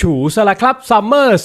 ฉูสละครับซัมเมอร์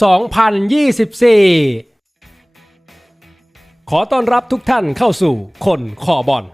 2024 ขอต้อนรับทุกท่านเข้าสู่คนคอบอล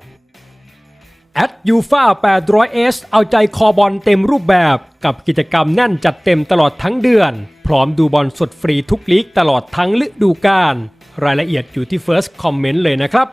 แอดยูฟา 800S เอาใจคอบอลเต็มรูปแบบกับกิจกรรมแน่นจัดเต็มตลอดทั้งเดือน พร้อมดูบอลสดฟรีทุกลีกตลอดทั้งฤดูกาลรายละเอียดอยู่ที่ First Comment เลยนะครับ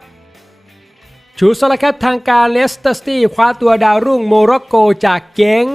ชูสละครับทางการเลสเตอร์สตี้คว้าตัวดาวรุ่งโมร็อกโกจากเก้ง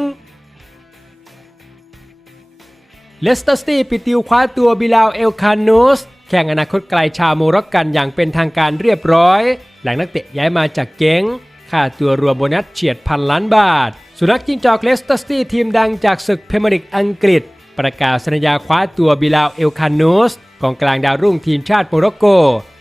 เลสเตอร์สตี้ปิดติวคว้าตัวบิลาลเอลคานูสแข่งอนาคตไกลชาวโมร็อกกันอย่างเป็นทางการเรียบร้อย หลังนักเตะย้ายมาจากเก้งค่าตัวรวมโบนัสเฉียดพันล้านบาท สุนัขจิ้งจอกเลสเตอร์สตี้ทีมดังจากศึกเพเมียร์ลีกอังกฤษ ประกาศสัญญาคว้าตัวบิลาลเอลคานูสกองกลางดาวรุ่งทีมชาติโมร็อกโก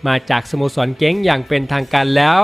มาจากสโมสรเก้งอย่างเป็นทางการแล้ว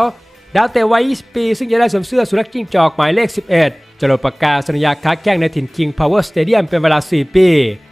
ดาวเตะวัย 20 ปี ซึ่งจะได้สวมเสื้อสุนัขจิ้งจอกหมายเลข 11จะลงประกาศสัญญาค้าแข้งในถิ่น King Power Stadium เป็นเวลา 4 ปี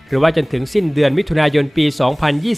หรือว่าจนถึงสิ้นเดือนมิถุนายนปี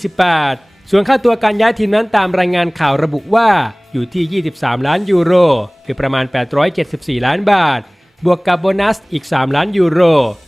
2028 ส่วนค่าตัวการย้ายทีมนั้นตามรายงานข่าวระบุว่าอยู่ที่ 23 ล้านยูโรหรือประมาณ 874 ล้านบาท บวกกับโบนัสอีก 3 ล้านยูโร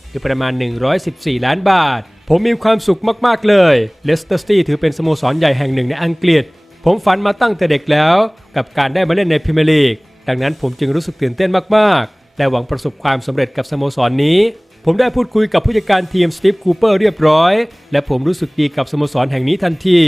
หรือประมาณ 114 ล้านบาท ผมมีความสุขมาก ๆ เลย เลสเตอร์สตี้ถือเป็นสโมสรใหญ่แห่งหนึ่งในอังกฤษ ผมฝันมาตั้งแต่เด็กแล้ว กับการได้มาเล่นในพรีเมียร์ลีก ดังนั้นผมจึงรู้สึกตื่นเต้นมากๆ และหวังประสบความสำเร็จกับสโมสรนนี้ ผมได้พูดคุยกับผู้จัดการทีมสตีฟคูเปอร์เรียบร้อย และผมรู้สึกดีกับสโมสรแห่งนี้ทันที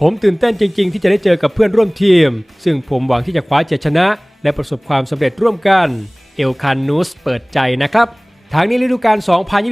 ผมตื่นเต้นจริง ๆ ที่จะได้เจอกับเพื่อนร่วมทีม ซึ่งผมหวังที่จะคว้าชัยชนะ และประสบความสำเร็จร่วมกัน เอลคานูสเปิดใจนะครับทางนี้ฤดูกาล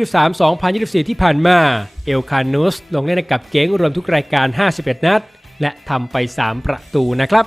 2023-2024 ที่ผ่านมา เอลคานูสลงเล่นกับเก้งรวมทุกรายการ 51 นัด และทำไป 3 ประตูนะครับ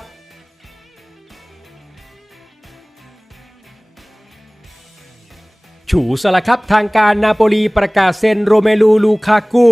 ฉูสละครับทางการนาโปลีประกาศเซ็นโรเมลูลูคากู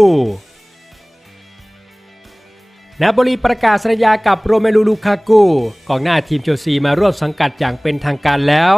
นาโปลีประกาศสัญญากับโรเมลูลูคากูกองหน้าทีมเชลซีมาร่วมสังกัดอย่างเป็นทางการแล้ว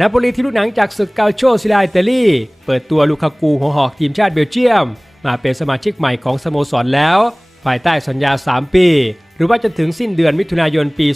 นาโปลีที่ลูกหนังจากศึกกาโชซิลาอิตาลีเปิดตัวลูคากูหัวหอกทีมชาติเบลเยียม มาเป็นสมาชิกใหม่ของสโมสรแล้ว ภายใต้สัญญา 3 ปี หรือว่าจนถึงสิ้นเดือนมิถุนายนปี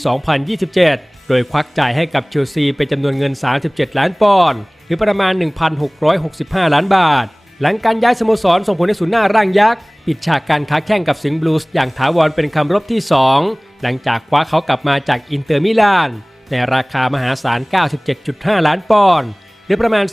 2027 โดยควักจ่ายให้กับเชลซีเป็นจำนวนเงิน 37 ล้านปอนด์หรือประมาณ 1,665 ล้านบาท หลังการย้ายสโมสรส่งผลให้ศูนย์หน้าร่างยักษ์ ปิดฉากการค้าแข่งกับสิงห์บลูส์อย่างถาวรเป็นคำรบที่ 2 หลังจากคว้าเขากลับมาจากอินเตอร์มิลาน ในราคามหาศาล 97.5 ล้านปอนด์หรือประมาณ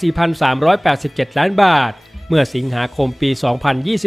4,387 ล้านบาท เมื่อสิงหาคมปี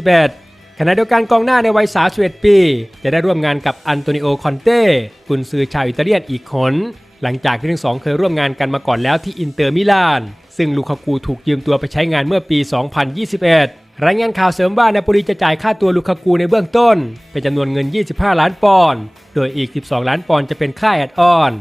2021 ขณะเดียวกันกองหน้าในวัย31ปี จะได้ร่วมงานกับอันโตนิโอคอนเต้กุนซือชาวอิตาเลียนอีกคนหลังจากที่ทั้งสองเคยร่วมงานกันมาก่อนแล้วที่อินเตอร์มิลาน ซึ่งลูคากูถูกยืมตัวไปใช้งานเมื่อปี 2021 รายงานข่าวเสริมว่านาโปลีจะจ่ายค่าตัวลูคากูในเบื้องต้น เป็นจำนวนเงิน 25 ล้านปอนด์ โดยอีก 12 ล้านปอนด์จะเป็นค่าแอดออน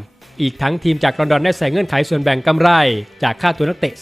อีกทั้งทีมจากลอนดอนได้ใส่เงื่อนไขส่วนแบ่งกำไร จากค่าตัวนักเตะ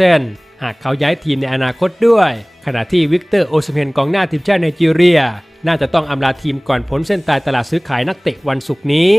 30% หากเขาย้ายทีมในอนาคตด้วย ขณะที่วิกเตอร์โอซเมนกองหน้าทีมชาติไนจีเรีย น่าจะต้องอำลาทีมก่อนพ้นเส้นตายตลาดซื้อขายนักเตะวันศุกร์นี้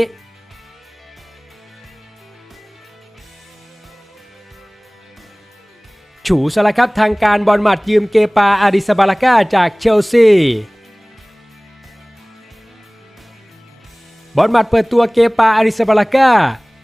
ฉูสละครับทางการบอลหมัดยืมเกปาอาริสบาลาก้าจากเชลซีบอลหมัดเปิดตัวเกปาอาริสบาลาก้า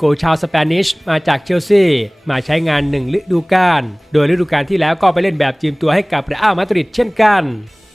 โกชาวสเปนิชมาจากเชลซีมาใช้งานหนึ่งฤดูกาลโดยฤดูกาลที่แล้วก็ไปเล่นแบบยืมตัวให้กับเรอัลมาดริดเช่นกัน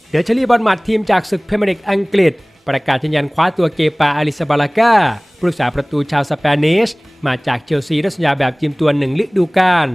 เดอร์เชลีบอลมัดทีมจากศึกเพรเมียร์ลีกอังกฤษ ประกาศยืนยันคว้าตัวเกปาอาริสบาลากาผู้รักษาประตูชาวสเปนิชมาจากเชลซีด้วยสัญญาแบบยืมตัวหนึ่งฤดูกาล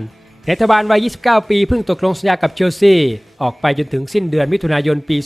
เนธบาลวัย 29 ปีเพิ่งตกลงสัญญากับเชลซี ออกไปจนถึงสิ้นเดือนมิถุนายนปี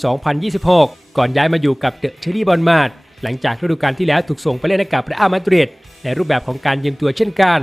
2026 ก่อนย้ายมาอยู่กับเดอะเชอรี่บอลมาดหลังจากฤดูกาลที่แล้วถูกส่งไปเล่นให้กับเรอัลมาดริด ในรูปแบบของการยืมตัวเช่นกัน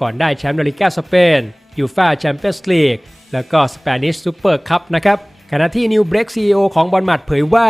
ก่อนได้แชมป์ลาลิกาสเปนยูฟ่าแชมเปี้ยนส์ลีกแล้วก็สเปนิชซูเปอร์คัพนะครับขณะที่นิวเบรกซีโอของบอลมัดเผยว่า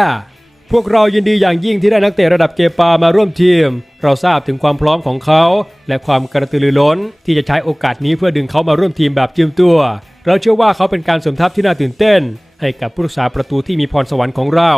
พวกเรายินดีอย่างยิ่งที่ได้นักเตะระดับเกปามาร่วมทีม เราทราบถึงความพร้อมของเขา และความกระตือรือร้น ที่จะใช้โอกาสนี้เพื่อดึงเขามาร่วมทีมแบบยืมตัว เราเชื่อว่าเขาเป็นการสมทัพที่น่าตื่นเต้น ให้กับผู้รักษาประตูที่มีพรสวรรค์ของเรา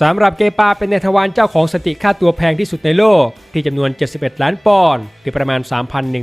สำหรับเกปาเป็นเนทวานเจ้าของสติค่าตัวแพงที่สุดในโลก ที่จำนวน 71 ล้านปอนด์หรือประมาณ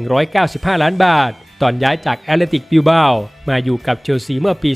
3,195 ล้านบาท ตอนย้ายจากแอตเลติกบิลบามาอยู่กับเชลซีเมื่อปี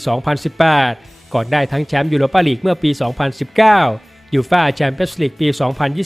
2018 ก่อนได้ทั้งแชมป์ยูโรปาลีกเมื่อปี 2019 ยูฟ่าแชมเปี้ยนส์ลีกปี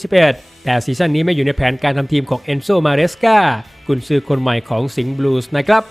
2021 แต่ซีซั่นนี้ไม่อยู่ในแผนการทำทีมของเอนโซมาเรสกากุนซือคนใหม่ของสิงห์บลูส์นะครับ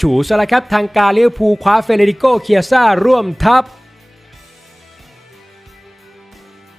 ฉูซะละครับทางการลิเวอร์พูคว้าเฟเดริโกเคียซ่าร่วมทัพ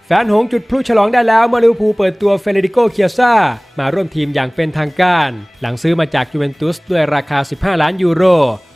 แฟนหงจุดพลุฉลองได้แล้วเมื่อลิเวอร์พูลเปิดตัวเฟเดริโกเคียซ่ามาร่วมทีมอย่างเป็นทางการ หลังซื้อมาจากยูเวนตุสด้วยราคา 15 ล้านยูโร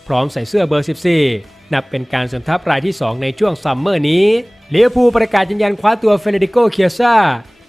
พร้อมใส่เสื้อเบอร์ 14 นับเป็นการเสริมทัพรายที่ 2 ในช่วงซัมเมอร์นี้ลิเวอร์พูลประกาศยืนยันคว้าตัวเฟเดริโกเคียซ่า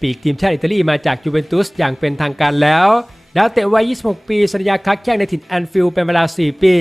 ปีกทีมชาติอิตาลีมาจากยูเวนตุสอย่างเป็นทางการแล้ว ดาวเตะวัย 26 ปี สัญญาค้าแข้งในถิ่นแอนฟิลด์เป็นเวลา 4 ปี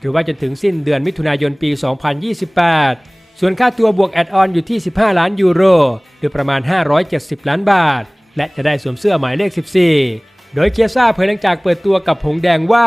หรือว่าจนถึงสิ้นเดือนมิถุนายนปี 2028 ส่วนค่าตัวบวกแอดออนอยู่ที่ 15 ล้านยูโร หรือประมาณ 570 ล้านบาท และจะได้สวมเสื้อหมายเลข 14 โดยเคียซ่าเผยหลังจากเปิดตัวกับหงแดงว่า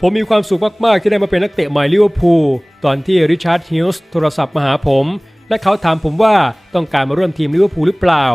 ผมมีความสุขมาก ๆ ที่ได้มาเป็นนักเตะหม่ลิเวอร์พูลตอนที่ริชาร์ดฮิลส์โทรศัพท์มาหาผม และเขาถามผมว่าต้องการมาร่วมทีมลิเวอร์พูลหรือเปล่า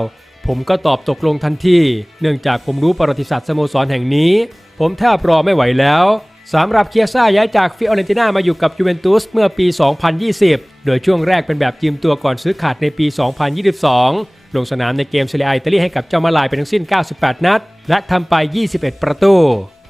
ผมก็ตอบตกลงทันที เนื่องจากผมรู้ประวัติศาสตร์สโมสรแห่งนี้ ผมแทบรอไม่ไหวแล้วสำหรับเคียซ่าย้ายจากฟิออเรนติน่ามาอยู่กับยูเวนตุสเมื่อปี 2020 โดยช่วงแรกเป็นแบบยืมตัวก่อนซื้อขาดในปี 2022 ลงสนามในเกมเซเรียอิตาลีให้กับเจ้ามาลายเป็นทั้งสิ้น 98 นัด และทำไป 21 ประตู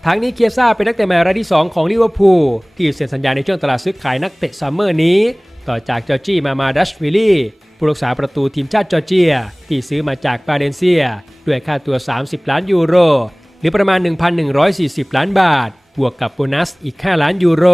ทั้งนี้เคียซ่าเป็นนักเตะใหม่รายที่ 2 ของลิเวอร์พูลที่เซ็นสัญญาในช่วงตลาดซื้อขายนักเตะซัมเมอร์นี้ ต่อจากจอร์จี้มามาดัชวิลลี่ ผู้รักษาประตูทีมชาติจอร์เจีย ที่ซื้อมาจากบาเลนเซีย ด้วยค่าตัว 30 ล้านยูโร หรือประมาณ 1,140 ล้านบาท บวกกับโบนัสอีก 5 ล้านยูโร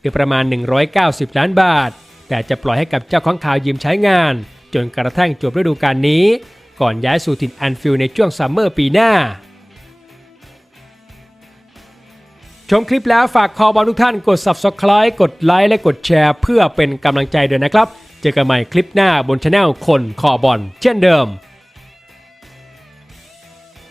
หรือประมาณ 190 ล้านบาท แต่จะปล่อยให้กับเจ้าของข่าวยืมใช้งาน จนกระทั่งจบฤดูกาลนี้ ก่อนย้ายสู่ถิ่นแอนฟิลด์ในช่วงซัมเมอร์ปีหน้าชมคลิปแล้วฝากคอบอลทุกท่านกด Subscribe กดไลค์และกดแชร์ เพื่อเป็นกำลังใจด้วยนะครับ เจอกันใหม่คลิปหน้าบนช anel คนคอบอลเช่นเดิม